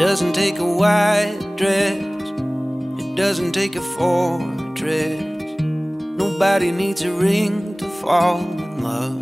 doesn't take a white dress, it doesn't take a fortress. Nobody needs a ring to fall in love.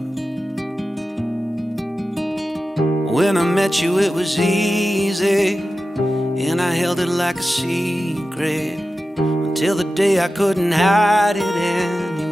When I met you, it was easy, and I held it like a secret until the day I couldn't hide it anymore.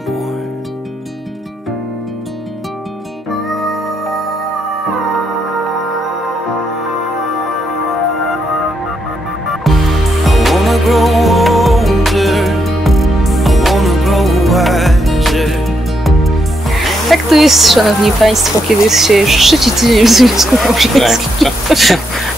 To jest, szanowni państwo, kiedy jest się już trzeci tydzień w związku małżeńskim.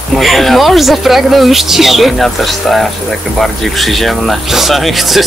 Marzenia, Mąż zapragnął już ciszy. marzenia też stają się takie bardziej przyziemne. Czasami chcę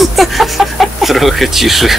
trochę ciszy.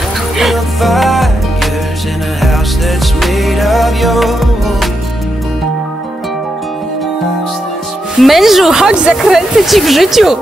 Mężu, chodź, zakręcę ci w życiu!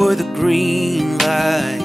Were the green light.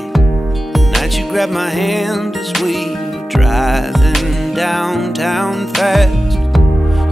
Night you grabbed my hand as we were driving downtown fast.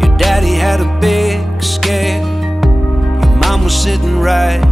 Your daddy had a big scare. Your mom was sitting right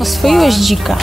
Oswoiłeś dzika.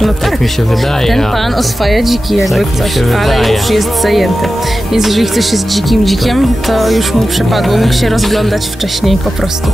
No tak, mi się wydaje, ten pan oswaja dziki jakby Tak coś, ale już jest zajęty. Więc jeżeli chcesz się z dzikim dzikiem, to już mu przepadło, mógł się rozglądać wcześniej po prostu.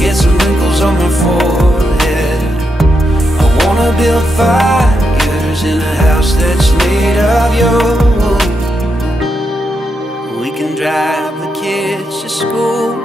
get some wrinkles on my forehead. I wanna build fires school,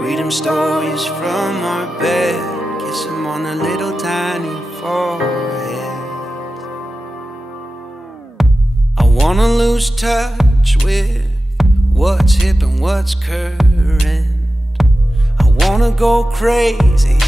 read them stories from our bed, kiss them on a little tiny forehead. I wanna lose touch with what's hip and what's current. I wanna go crazy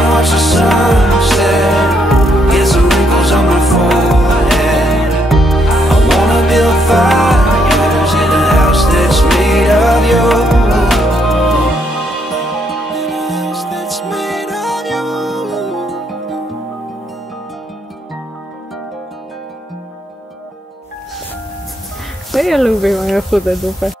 ja lubię moją chude dupę.